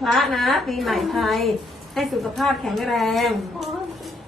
พระนะ ปีใหม่ไทย ให้สุขภาพแข็งแรงขอ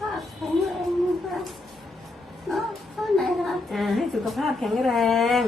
ฝากแข็งแรงนะคะเนาะเท่าไหร่คะอ่าให้สุขภาพแข็งแรง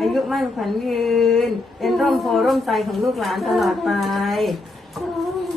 อายุมั่นขวัญยืน เป็นร่มโพร่มใจของลูกหลานตลอดไป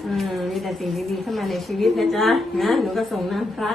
อืมมีแต่สิ่งดีๆเข้ามาในชีวิตนะจ๊ะนะหนูก็ส่งน้ำพระ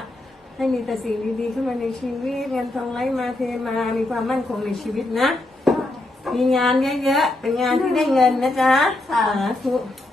ให้มีแต่สิ่งดีๆเข้ามาในชีวิตเงินทองไหลมาเทมามีความมั่นคงในชีวิตนะ มีงานเยอะๆ เป็นงานที่ได้เงินนะจ๊ะสาธุอืมอืม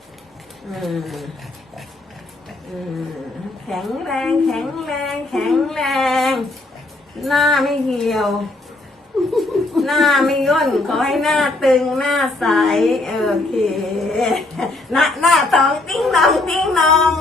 แข็งแรง แข็งแรง แข็งแรง หน้าไม่เหี่ยว หน้าไม่ย่นขอให้หน้าตึงหน้าใสโอเคหน้าหน้าทองติ้งนองติ้งนอง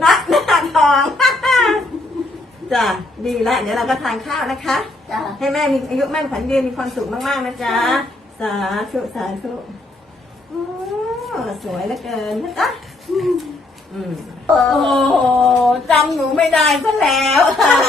หน้าหน้าทองจ้ะดีแล้วเดี๋ยวเราก็ทานข้าวนะคะจ้ะให้แม่มีอายุมั่นขวัญยืนมีความสุขมากๆนะจ๊ะสาธุสาธุ โอ้สวยเหลือเกินนะจ๊ะอืมโอ้โอ้จำหนูไม่ได้ซะแล้ว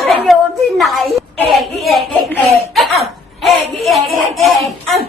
จะอยู่ที่ไหน เอกอีเอกเอกเอกอ้าวเอกอีเอกเอกเอกอ้าว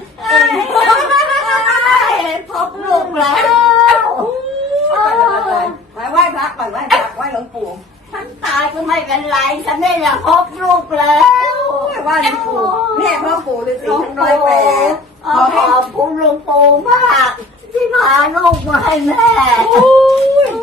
พบลูกแล้วไหว้ไหว้พระก่อนไหว้พระไหว้หลวงปู่ฉันตายก็ไม่เป็นไรฉันได้ละพบลูกแล้ว ไหว้หลวงปู่เนี่ยพ่อปู่ฤาษีทั้งร้อยแปด ขอให้ขอบคุณหลวงปู่มาก ที่พาลูกมาให้แม่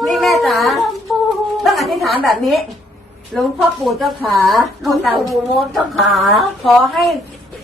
นี่แม่จ๋าหลวงปู่ต้องอธิษฐานแบบนี้หลวงพ่อปู่เจ้าขาหลวงปู่มดเจ้าขา ขอให้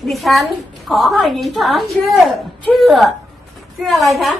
ดิฉัน ขอให้ดิฉันชื่อเชื่อชื่ออะไรคะ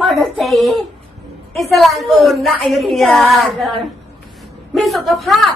มาดสีอิสลามกูลณอยุธยามีสุขภาพ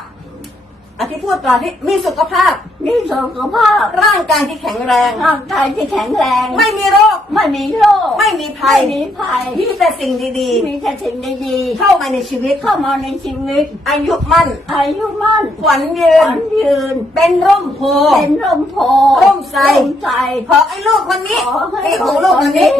อธิพูดก่อนที่มีสุขภาพนี่สุขภาพ ร่างกายที่แข็งแรง ร่างกายที่แข็งแรง ไม่มีโรค ไม่มีโรค ไม่มีภัไม่ยมีภัย มีแต่สิ่งดีมีแต่สิ่งดีๆ เข้ามาในชีวิตๆเข้ามาในชีวิต อายุมั่น อายุมั่น ขวัญยืขวันญยืน เป็นร่มโพ เป็นร่มโพ ร่มไทรร่มใจขอให้ลูกคนนี้ขอให้ไอ้ของลูกคนนี้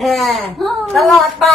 เออตลอดไป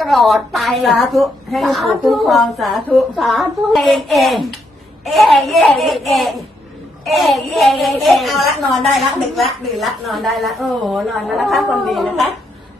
ตลอดไป สาธุ ให้หลวงปู่คุ้มครองสาธุ สาธุ เองเอง เองเองเองเองเองเองเองเองเอาละนอนได้ละดึกละดึกละนอนได้ละโอ้โหนอนแล้วนะคะคนดีนะคะ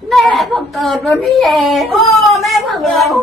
แม่เพิ่งเกิดวันนี้เองโอ้แม่เพิ่งเกิดโอ้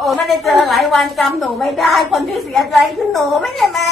โอ้ไม่ได้เจอหลายวันจำหนูไม่ได้ คนที่เสียใจคือหนูไม่ใช่แม่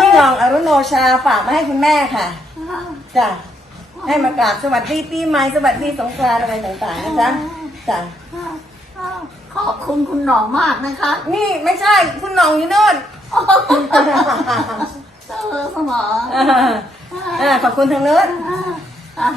พี่น้องอรุโนชาฝากมาให้คุณแม่ค่ะจ้ะให้มากราบสวัสดีปีใหม่สวัสดีสงกรานต์อะไรต่างๆนะจ๊ะจ้ะ ขอบคุณคุณหน่องมากนะคะนี่ไม่ใช่คุณน้องนี่โน่นเออคุณหมอเออขอบคุณทางโน้นอะ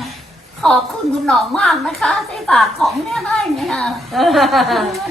ขอบคุณคุณหน่องมากนะคะที่ฝากของเนี่ยให้เนี่ยเออ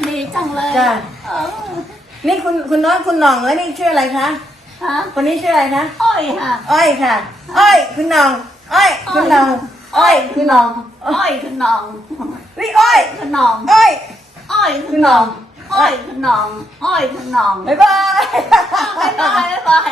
ดีจังเลยจ้ะเออนี่คุณคุณน้องคุณน้องแล้วนี่ชื่ออะไรคะฮะคนนี้ชื่ออะไรคะอ้อยค่ะอ้อยค่ะอ้อยคุณน้องอ้อยคุณน้องอ้อยคุณน้องอ้อยคุณหน่องวิอ้อยคุณหน่องอ้อย อ้อยคุคุณณหน้น่อองงอ้อยคุณหน่องอ้อยคุณหน่องบ๊ายบายบายบายบายบาย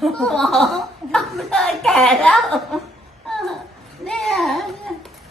โอ้โหทำเลยแก่แล้วเนี่ย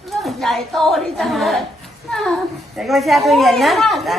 เรื่องใหญ่โตดีจังเลยเดี๋ยวก็ไปแช่ตู้เย็นนะจ้ะ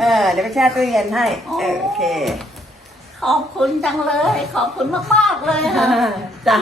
เออเดี๋ยวไปแช่ตู้เย็นให้เออโอเค ขอบคุณจังเลย ขอบคุณมากๆเลยค่ะจ้ะ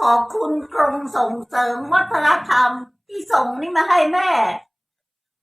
ขอบคุณกรมส่งเสริมวัฒนธรรมที่ส่งนี่มาให้แม่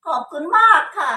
ขอบคุณมากค่ะ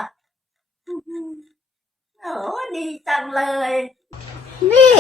โอ้ดีจังเลย นี่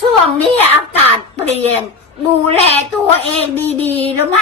ช่วงนี้อากาศเปลี่ยน ดูแลตัวเองดีๆรู้ไหม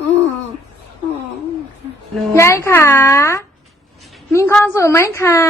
อืมอืมยายขา มีความสุขไหมคะ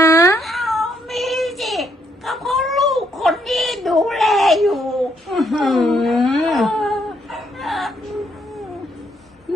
เอามีสิก็เพราะลูกคนนี้ดูแลอยู่ อืม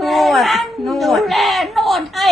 เออ นวดน ดู วด แลนวดให้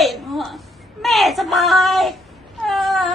แม่สบายเอ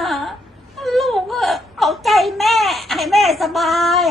อลูกก็เอาใจแม่ ให้แม่ สบาย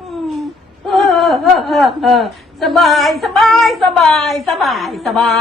อืมเออเออเออเออสบายสบายสบายสบายสบา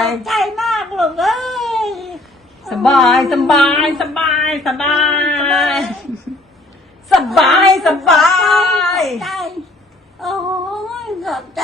ยเอาใจมากลูกเอ้ยสบายสบายสบายสบายสบายสบายใจโอ้ยขอบใจ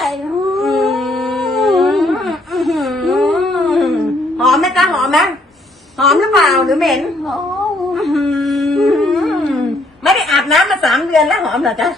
หอมไหมจ๊ะหอมไหมหอมหรือเปล่าหรือเหม็นโอ้ไม่ได้ อาบน้ำมาสามเดือนแล้วหอมเหรอจ๊ะ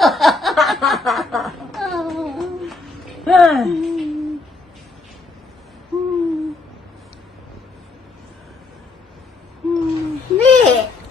นี่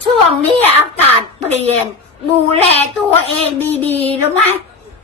ช่วงนี้อากาศเปลี่ยน ดูแลตัวเองดีๆแล้วไหม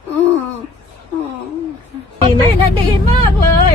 อืมอืมดีไหมดีมากเลย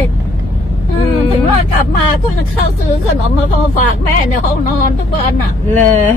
ถึงว่ากลับมาก็จะเข้าซื้อขนมมาฝากแม่ในห้องนอนทุกวันอะ เลย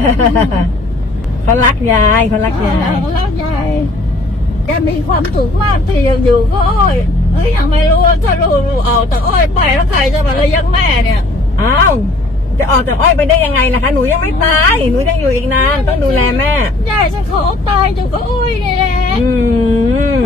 เขารักยายเขารักยายแล้วยายจะมีความสุขมากที่ยังอยู่ก็อ้อยเอ้ยยังไม่รู้ว่าถ้าลูกเอาแต่อ้อยไปแล้วใครจะมาเลี้ยงแม่เนี่ยอ้าวจะออกจากอ้อยไปได้ยังไงล่ะคะหนูยังไม่ตายหนูยังอยู่อีกนานต้องดูแลแม่ยายจะขอตายอยู่ก็อ้อยนี่แหละอืม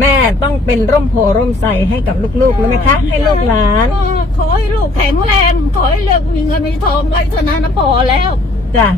แม่ต้องเป็นร่มโพร่มใสให้กับลูกๆรู้ไหมคะ ให้ลูกหลานเออขอให้ลูกแข็งแรง ขอให้เลือกมีเงินมีทองไว้เท่านั้นนะพอแล้ว จ้ะ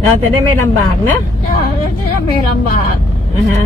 เออเราจะได้ไม่ลำบากนะจะจะไม่ลำบากอ่าฮะ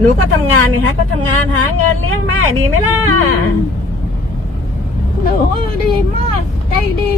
หนูก็ทำงานนี่ฮะ ก็ทำงานหาเงินเลี้ยงแม่ดีไหมล่ะหนูดีมาก ใจดี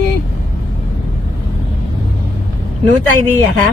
หนูใจดีอะคะ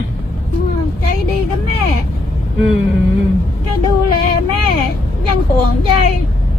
อืมใจดีกับแม่ อืมจะดูแลแม่ ยังห่วงใย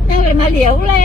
ยังเลยมาเหลียวแล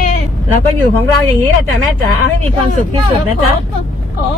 เราก็อยู่ของเราอย่างนี้แหละจ้ะแม่จ๋าเอาให้มีความสุขที่สุดนะจ๊ะ ขอขอ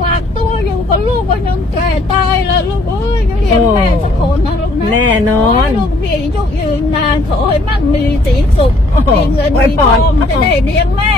ฝากตัวอยู่ กับลูกวันยังแก่ตายแล้วลูกเอ้ยจะเลี้ยงแม่สักคนนะลูกนะแน่นขออให้นลูกพี่ยุกยืนนานขอให้มั่งมีสีสุขโอ้โหมีเงินไว้มีพทร องจะได้เลี้ยงแม่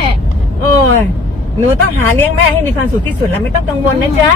โอ้ย หนูต้องหาเลี้ยงแม่ให้มีความสุขที่สุดแล้วไม่ต้องกังวลนะจ๊ะ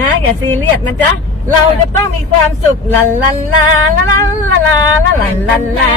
นะ อย่าซีเรียสนะจ๊ะ เราจะต้องมีความสุขลาลาลาลาลาลาลาลาลาลาลา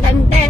แต่แต่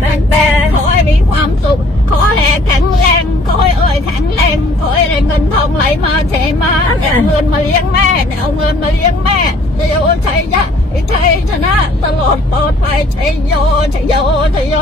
แต่แต่ขอให้มีความสุข ขอให้แข็งแรงขอให้เอ่ยแข็งแรงขอให้ได้เงินทองไหลมาเทมาเอาเงินมาเลี้ยงแม่เอาเงินมาเลี้ยงแม่จะโยชัยยะชัยชนะ ตลอดปลอดภัยชัยโยชัยโยชัยโย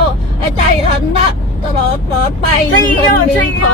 ใจทันนะตลอดปลอดภัยชัยโยชัยโย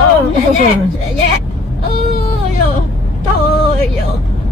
แย่แย่เออโยโตโย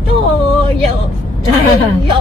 โตโยชัยโย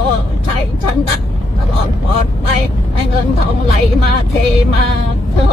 ชัยชนะตลอดปลอดภัยให้เงินทองไหลมาเทมาโธ่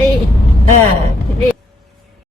นี่